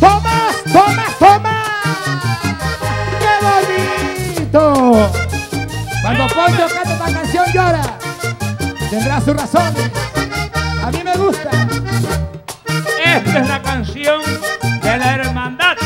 Tomás, Tomás, Tomás. ¡Qué bonito! Cuando Poncho canta esta canción llora. Tendrá sus razones. A mí me gusta. Esta es la canción de la hermandad.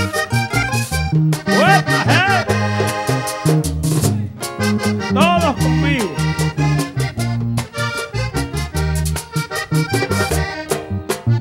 ¡Uepa, eh! Todos conmigo.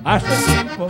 Hace tiempo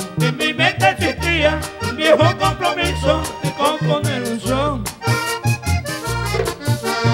un viejo compromiso de componer un son.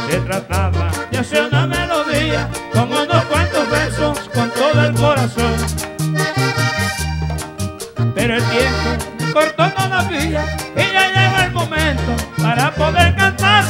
Se trataba de hacer una melodía con unos cuantos versos con todo el corazón. Pero el tiempo cortó todavía y ya llegó el momento para poder cantar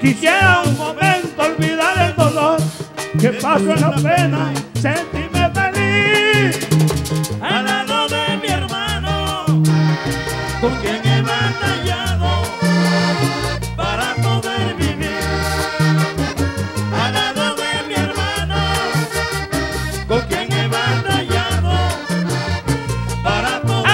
Quisiera un momento olvidar el dolor Que paso en la pena sentirme feliz. Al lado de mi hermano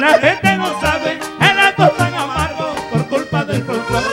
la gente no sabe el acto tan amargo por culpa del folclore.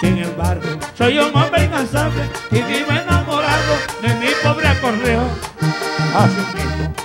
Sin embargo, soy un hombre incansable y vivo enamorado de mi pobre acordeón. Así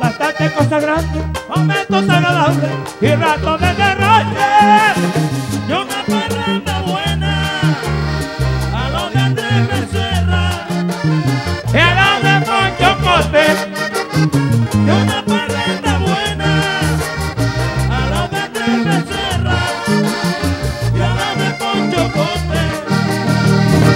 bastante cosas grandes, momentos agradables y ratos de derroche.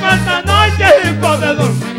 Cuántas noches sin poder dormir.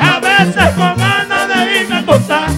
A veces con ganas de irme a acostar.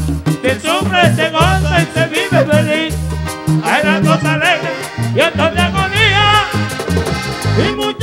Se sufre, se goza y se vive feliz. Hay ratos alegres y otros de agonía. Y muchas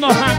Y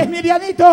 Poncho y Emilianito.